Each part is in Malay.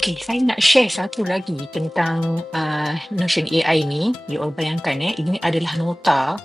Okay, saya nak share satu lagi tentang uh, Notion AI ni. You all bayangkan eh, ini adalah nota.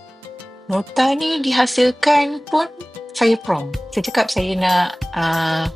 Nota ni dihasilkan pun saya prompt. Saya cakap saya nak uh,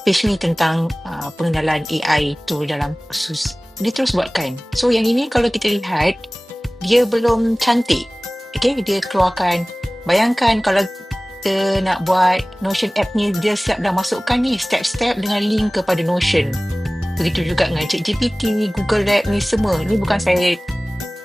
page ni tentang uh, pengenalan AI tu dalam sus. Dia terus buatkan. So yang ini kalau kita lihat, dia belum cantik. Okay, dia keluarkan. Bayangkan kalau kita nak buat Notion app ni, dia siap dah masukkan ni step-step dengan link kepada Notion. Begitu juga dengan ChatGPT, Google Lab ni semua. Ni bukan saya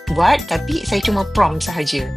buat tapi saya cuma prompt sahaja.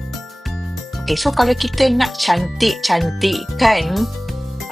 Okay, so kalau kita nak cantik-cantikkan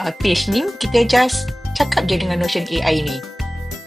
uh, page ni, kita just cakap je dengan Notion AI ni.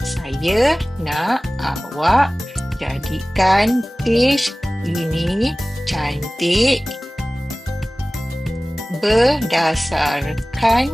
Saya nak awak jadikan page ini cantik berdasarkan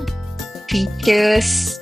features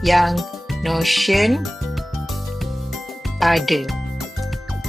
yang Notion ada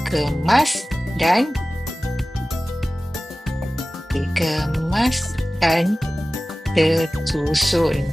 kemas dan kemas dan tersusun.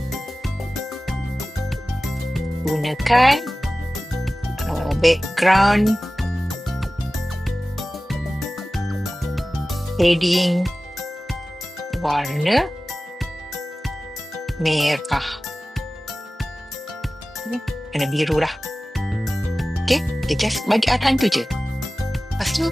Gunakan uh, background heading warna merah Kena biru lah. Okay, dia just bagi arahan tu je. Lepas tu,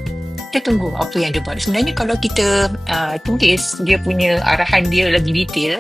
kita tunggu apa yang dia buat. Sebenarnya kalau kita uh, tulis dia punya arahan dia lagi detail,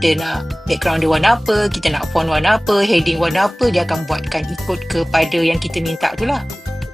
dia nak background dia warna apa, kita nak font warna apa, heading warna apa, dia akan buatkan ikut kepada yang kita minta tu lah.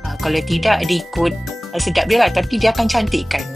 Uh, kalau tidak, dia ikut uh, sedap dia lah. Tapi dia akan cantikkan.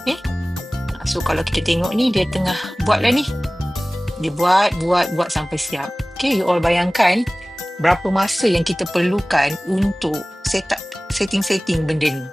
Okay? So, kalau kita tengok ni, dia tengah buat lah ni. Dia buat, buat, buat sampai siap. Okay, you all bayangkan berapa masa yang kita perlukan untuk set up setting-setting benda ni.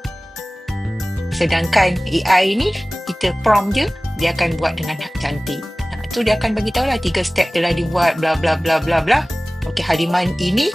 Sedangkan AI ni kita prompt je dia akan buat dengan cantik. Nah, tu dia akan bagi lah tiga step telah dibuat bla bla bla bla bla. Okey haliman ini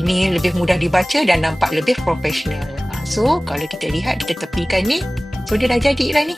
ini lebih mudah dibaca dan nampak lebih profesional. So kalau kita lihat kita tepikan ni so dia dah jadi lah ni.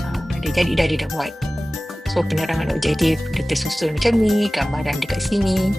Ha, dia jadi dah dia dah buat. So penerangan objektif dia tersusun macam ni, gambaran dekat sini.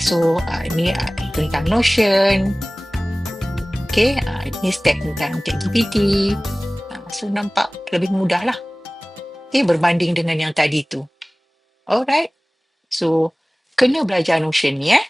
So uh, ini uh, tentang Notion. Okay, uh, ini step tentang ChatGPT. Uh, so nampak lebih mudah lah. Okay, berbanding dengan yang tadi tu. Alright. So, kena belajar Notion ni eh.